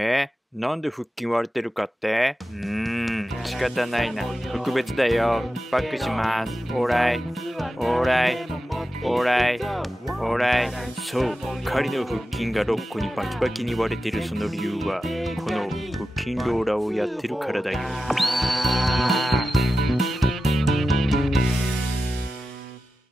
えなんで腹筋割れてるかって？うーん、仕方ないな。特別だよ。バックします。オーライ、オーライ、オーライ、オーライ。そう、狩りの腹筋が6個にバキバキに割れてるその理由は、この腹筋ローラーをやってるからだよ。